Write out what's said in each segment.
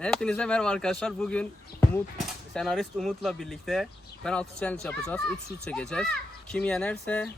Hepinize merhaba arkadaşlar. Bugün Umut, senarist Umut'la birlikte penaltı challenge yapacağız. 3 şut çekeceğiz. Kim yenerse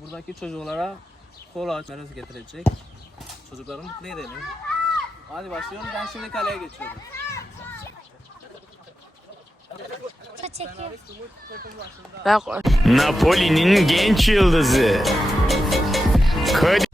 buradaki çocuklara kola açmanızı getirecek. Çocukları mutlu edelim. Hadi başlayalım. Ben şimdi kaleye geçiyorum. Çekiyor. Senarist Umut topun başında. Napoli'nin genç yıldızı. Kadir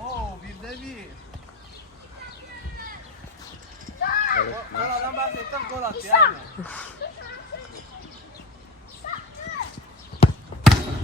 Oo, birde bir.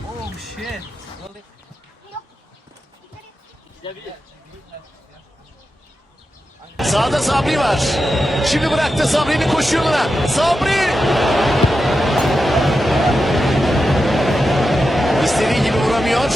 Oh shit. Sağda Sabri var. Şimdi bıraktı Sabri'nin koşu yoluna. Sabri! İstediği gibi vuramıyor.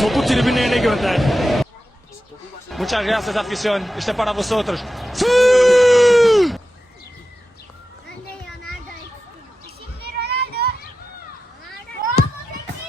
Topu tribünlerine gönder. Muchas gracias afición. Este para vosotros. Ben de Leonardo istiyorum. Şimdi Ronaldo. Ronaldo.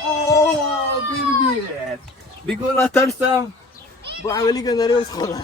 Oo, bir bir. Bir gol atarsam bu ameli gönderiyoruz kola.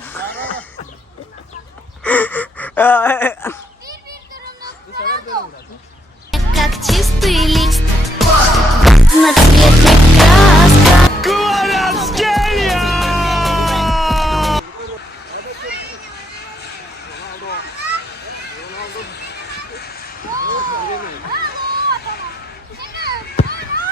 Как чистый лист.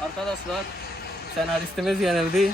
Arkadaşlar senaristimiz yenildi.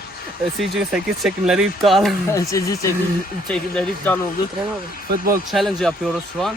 SCG 8 çekimleri iptal. SCG çekimleri iptal oldu. Futbol challenge yapıyoruz şu an.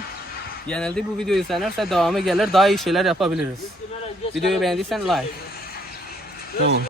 Yenildi bu videoyu izlenirse devamı gelir daha iyi şeyler yapabiliriz. Videoyu beğendiysen like. Tamam.